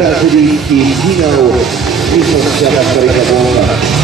Telefonik ki Gino, viszont sem megtarik a volna.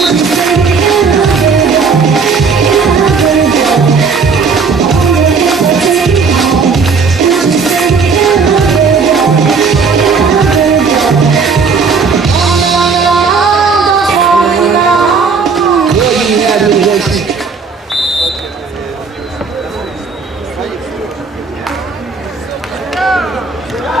Yeah.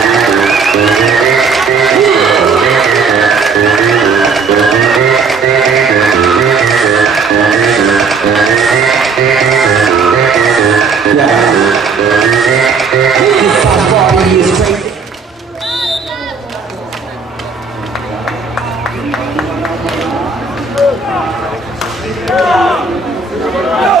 야!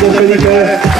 Dominique.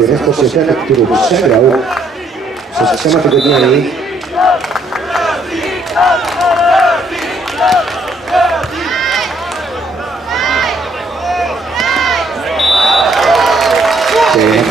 Tedesco se gana, pero sagrado. Se llama que tenía ahí.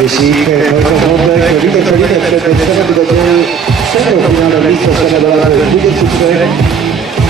Exige nuestros hombres, Felipe Felipe, pensaba que tenía cero final de lista, se la palabra el Felipe Sucre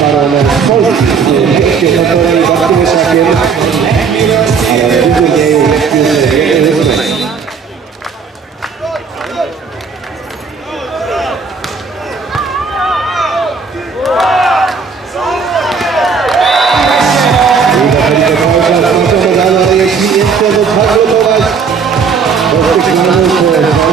para el Holt, que está por el Martínez Ángel, a la de Felipe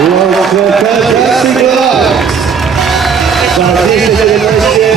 fantastic lives. Southeastern University.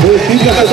Pour plus de 14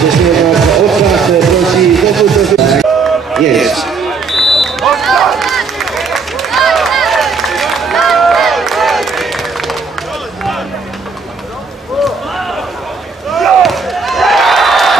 J'espère notre Oscar aussi beaucoup de Yes.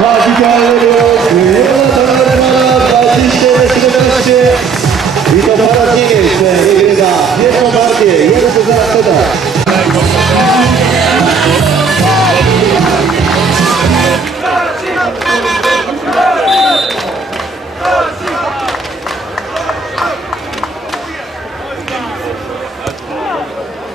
Hadi Yes.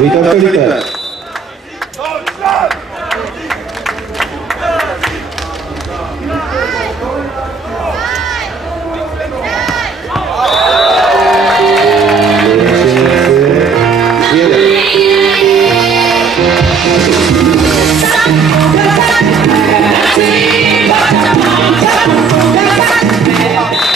Виталий Калитов.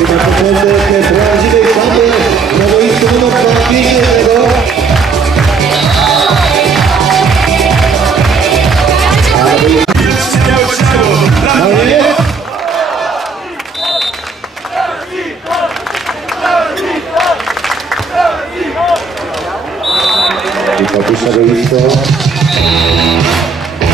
Witam posłankę Prawdziwej Kampy, na boisku numer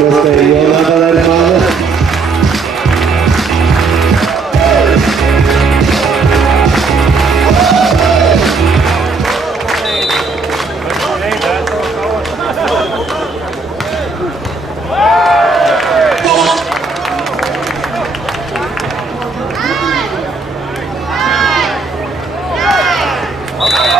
Gracias.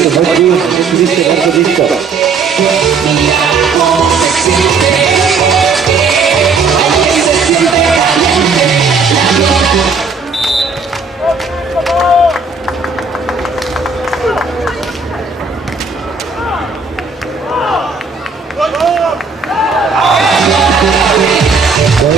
Oczywiście bardziej, oczywiście bardzo blisko. To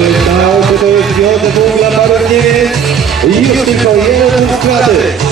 jest nauka, to jest związek dla parów Niemiec i już tylko jeden punkt straty.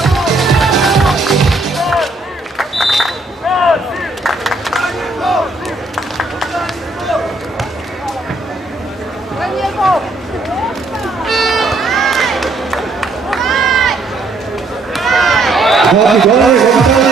Bye, bye, bye.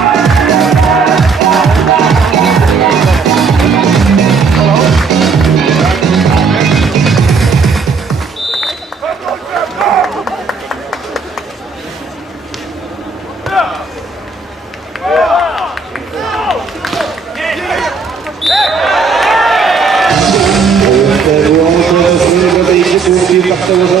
Filip przełożony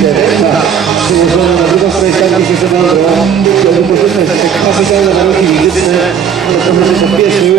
się na przełożoną na drugą stronę ścianki się Sylwandrą chciał wykorzystać takie kapitalne warunki medyczne, natomiast się pospieszył.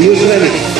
Już remis.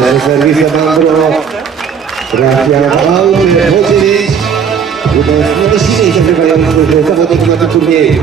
Ten serwis Ebandro trafia w aut po 9. Jeden z najsilniej zagrywających zawodników na turnieju.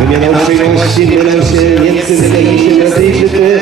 Wymianą przyjemności mylą się Niemcy, wydaje się Brazylijczycy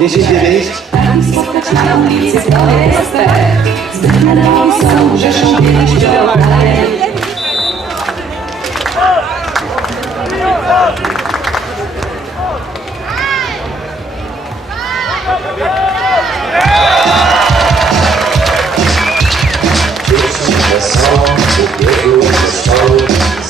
10-9. eu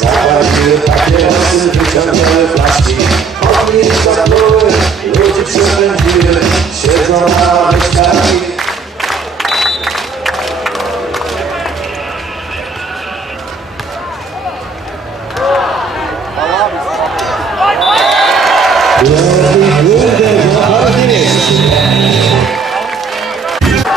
Zabawi, takie losy wyciągnęły flaszki Pomnik za mną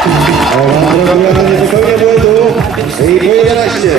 바로 감사합니다. 경기보여도 A4에 대하시죠.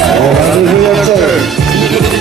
어, 반응 훈련절.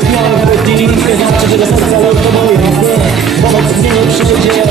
wypiory Dzieliliśmy znaczy, że bez całą to moje nie przyjdziesz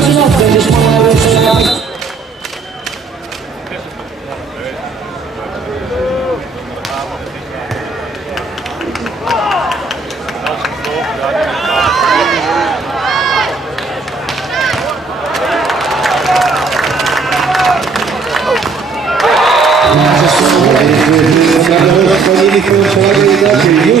Obrigado.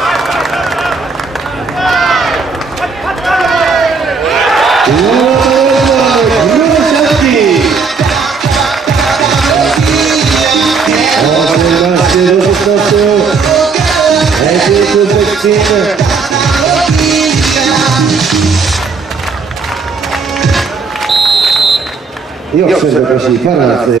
Io, Io sempre così, parlate.